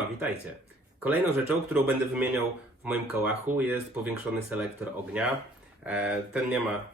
Siema, witajcie. Kolejną rzeczą, którą będę wymieniał w moim kałachu jest powiększony selektor ognia. E, Ten nie ma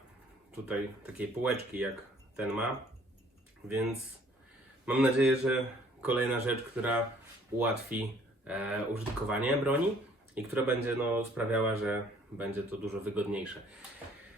tutaj takiej półeczki jak ten ma, więc mam nadzieję, że kolejna rzecz, która ułatwi e, użytkowanie broni i która będzie no, sprawiała, że będzie to dużo wygodniejsze.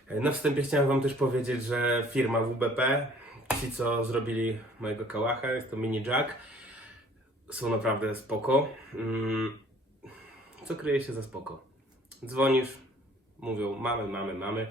E, Na wstępie chciałem Wam też powiedzieć, że firma WBP, ci co zrobili mojego kałacha, jest to Mini Jack, są naprawdę spoko. Mm, Co kryje się za spoko? Dzwonisz, mówią mamy, mamy, mamy,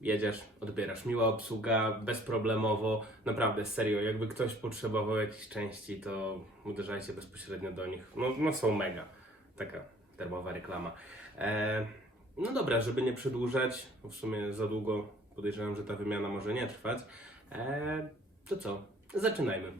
jedziesz, odbierasz. Miła obsługa, bezproblemowo, naprawdę serio. Jakby ktoś potrzebował jakiejś części, to uderzajcie bezpośrednio do nich. No, no są mega. Taka darmowa reklama. E, no dobra, żeby nie przedłużać, w sumie za długo podejrzewam, że ta wymiana może nie trwać. E, to co? Zaczynajmy.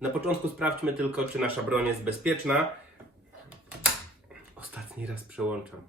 Na początku sprawdźmy tylko, czy nasza broń jest bezpieczna. Ostatni raz przełączam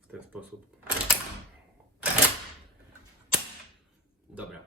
w ten sposób. Dobra.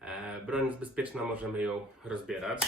E, broń jest bezpieczna, możemy ją rozbierać.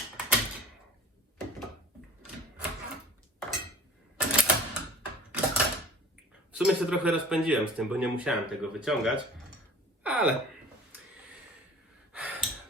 W sumie się trochę rozpędziłem z tym, bo nie musiałem tego wyciągać, ale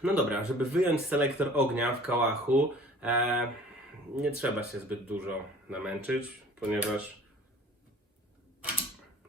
no dobra, żeby wyjąć selektor ognia w kałachu, e, nie trzeba się zbyt dużo namęczyć, ponieważ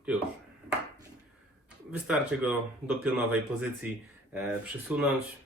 już wystarczy go do pionowej pozycji e, przysunąć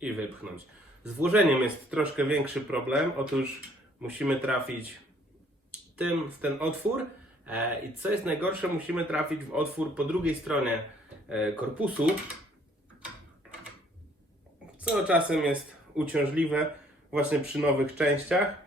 i wypchnąć. Z włożeniem jest troszkę większy problem. Otóż musimy trafić tym w ten otwór e, i co jest najgorsze, musimy trafić w otwór po drugiej stronie e, korpusu, co czasem jest uciążliwe właśnie przy nowych częściach.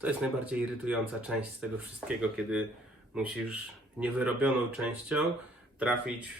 To jest najbardziej irytująca część z tego wszystkiego, kiedy musisz niewyrobioną częścią trafić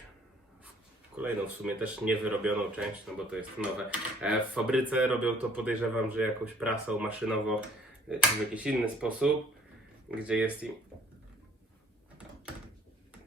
w kolejną w sumie też niewyrobioną część, no bo to jest nowe. E, W fabryce robią to podejrzewam, że jakąś prasą maszynowo e, w jakiś inny sposób, gdzie jest im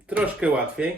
troszkę łatwiej.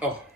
O,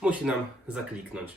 musi nam zakliknąć.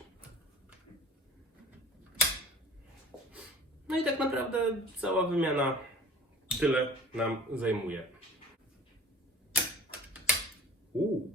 No i tak naprawdę cała wymiana tyle nam zajmuje. Uuu,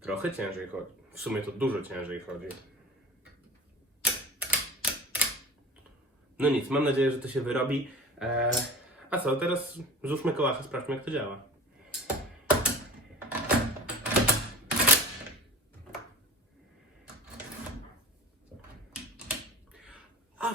trochę ciężej chodzi. W sumie to dużo ciężej chodzi. No nic, mam nadzieję, że to się wyrobi. Eee, a co, teraz rzućmy kołacha, sprawdźmy jak to działa.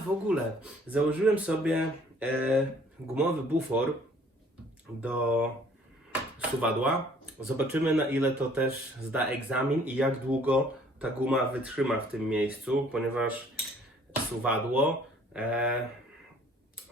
W ogóle, założyłem sobie e, gumowy bufor do suwadła. Zobaczymy na ile to też zda egzamin i jak długo ta guma wytrzyma w tym miejscu, ponieważ suwadło e,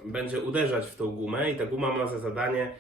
będzie uderzać w tą gumę i ta guma ma za zadanie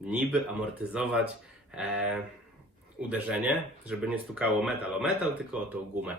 niby amortyzować e, uderzenie, żeby nie stukało metal o metal, tylko o tą gumę.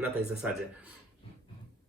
Na tej zasadzie.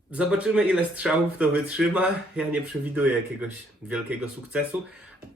Zobaczymy, ile strzałów to wytrzyma. Ja nie przewiduję jakiegoś wielkiego sukcesu,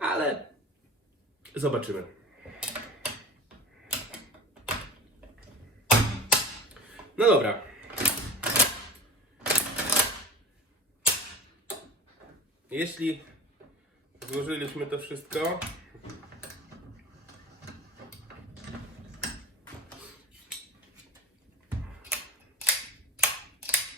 ale zobaczymy. No dobra. Jeśli złożyliśmy to wszystko,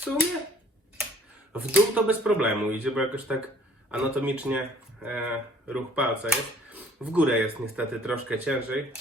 W sumie w dół to bez problemu idzie, bo jakoś tak anatomicznie e, ruch palca jest. W górę jest niestety troszkę ciężej.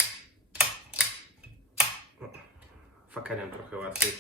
Fakerem trochę łatwiej.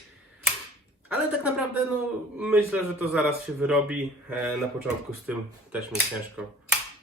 Ale tak naprawdę no, myślę, że to zaraz się wyrobi. E, na początku z tym też mi ciężko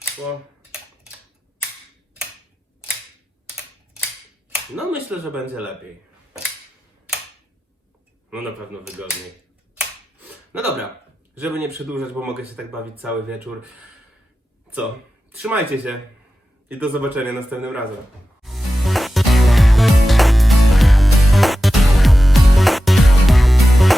szło. No myślę, że będzie lepiej. No na pewno wygodniej. No dobra, żeby nie przedłużać, bo mogę się tak bawić cały wieczór. Co? Trzymajcie się i do zobaczenia następnym razem.